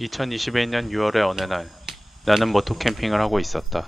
2021년 6월의 어느 날, 나는 모토 캠핑을 하고 있었다.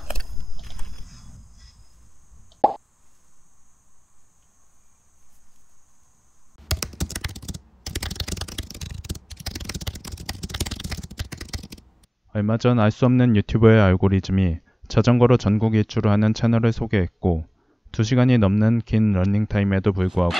얼마 전 알 수 없는 유튜버의 알고리즘이 자전거로 전국 일주를 하는 채널을 소개했고, 2시간이 넘는 긴 러닝타임에도 불구하고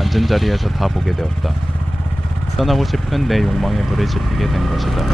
앉은 자리에서 다 보게 되었다. 떠나고 싶은 내 욕망에 불을 지피게 된 것이다.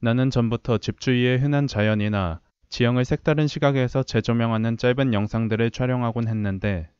나는 전부터 집 주위의 흔한 자연이나 지형을 색다른 시각에서 재조명하는 짧은 영상들을 촬영하곤 했는데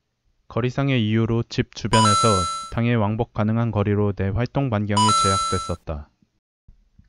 거리상의 이유로 집 주변에서 당일 왕복 가능한 거리로 내 활동 반경이 제약됐었다.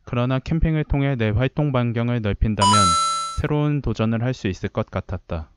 그러나 캠핑을 통해 내 활동 반경을 넓힌다면 새로운 도전을 할 수 있을 것 같았다.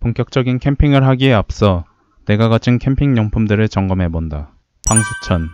본격적인 캠핑을 하기에 앞서 내가 가진 캠핑 용품들을 점검해 본다. 방수천,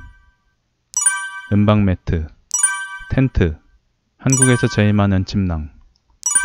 은방 매트, 텐트, 한국에서 제일 많은 침낭,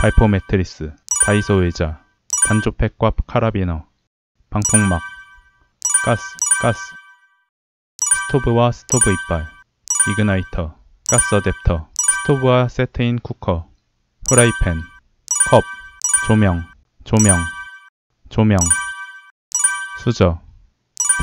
발포 매트리스, 다이소 의자, 단조팩과 카라비너, 방풍막, 가스, 가스, 스토브와 스토브 이빨, igniter, 가스 어댑터, 스토브와 세트인 쿠커, 프라이팬, 컵, 조명, 조명, 조명, 수저,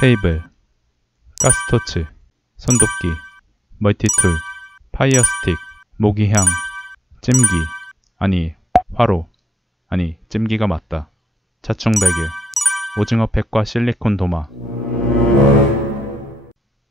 테이블, 가스토치, 손도끼, multi-tool, fire stick, 모기향, 찜기, 아니, 화로, 아니, 찜기가 맞다. 자충 베개, 오징어 팩과 실리콘 도마.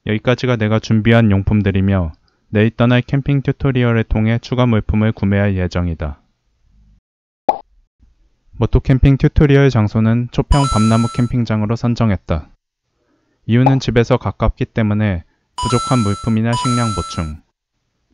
여기까지가 내가 준비한 용품들이며 내일 떠날 캠핑 tutorial을 통해 추가 물품을 구매할 예정이다. moto camping tutorial 장소는 초평 밤나무 캠핑장으로 선정했다. 이유는 집에서 가깝기 때문에 부족한 물품이나 식량 보충,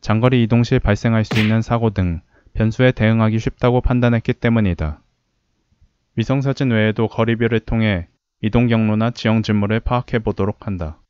장거리 이동 시 발생할 수 있는 사고 등 변수에 대응하기 쉽다고 판단했기 때문이다. 위성사진 외에도 거리뷰를 통해 이동 경로나 지형 지물을 파악해 보도록 한다.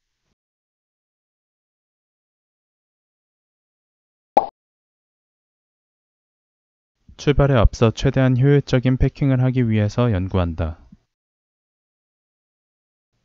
출발에 앞서 최대한 효율적인 패킹을 하기 위해서 연구한다.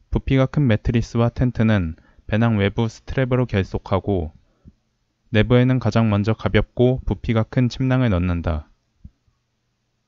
부피가 큰 매트리스와 텐트는 배낭 외부 스트랩으로 결속하고 내부에는 가장 먼저 가볍고 부피가 큰 침낭을 넣는다.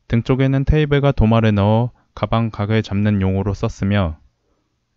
등 쪽에는 테이블과 도마를 넣어 가방 각을 잡는 용으로 썼으며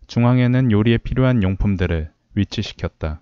중앙에는 요리에 필요한 용품들을 위치시켰다.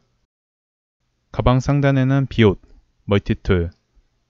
가방 상단에는 비옷, 멀티툴,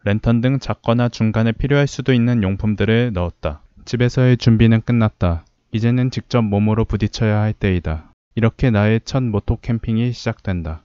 랜턴 등 작거나 중간에 필요할 수도 있는 용품들을 넣었다. 집에서의 준비는 끝났다. 이제는 직접 몸으로 부딪혀야 할 때이다. 이렇게 나의 첫 모토 캠핑이 시작된다.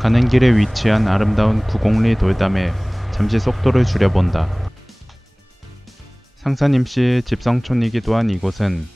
가는 길에 위치한 아름다운 구곡리 돌담에 잠시 속도를 줄여본다. 임씨의 집성촌이기도 한 이곳은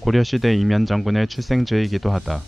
고려시대 이면 장군의 출생지이기도 하다.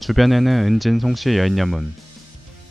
주변에는 은진 송씨 열녀문,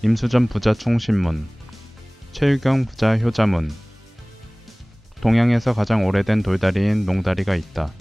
임수전 부자 총신문, 최유경 부자 효자문, 동양에서 가장 오래된 돌다리인 농다리가 있다.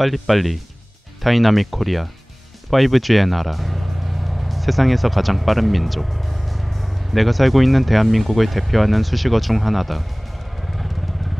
빨리빨리 dynamic Korea 5G의 나라 세상에서 가장 빠른 민족 내가 살고 있는 대한민국을 대표하는 수식어 중 하나다.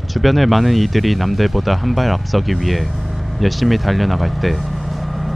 주변의 많은 이들이 남들보다 한 발 앞서기 위해 열심히 달려나갈 때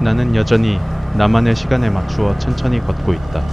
나는 여전히 나만의 시간에 맞추어 천천히 걷고 있다.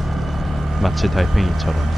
마치 달팽이처럼.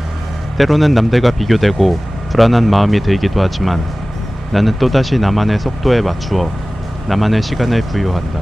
때로는 남들과 비교되고 불안한 마음이 들기도 하지만 나는 또다시 나만의 속도에 맞추어 나만의 시간을 부여한다.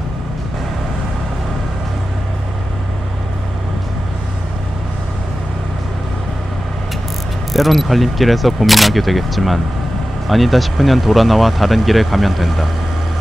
때론 갈림길에서 고민하게 되겠지만 아니다 싶으면 돌아 나와 다른 길을 가면 된다.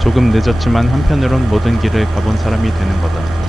조금 늦었지만 한편으론 모든 길을 가본 사람이 되는 거다.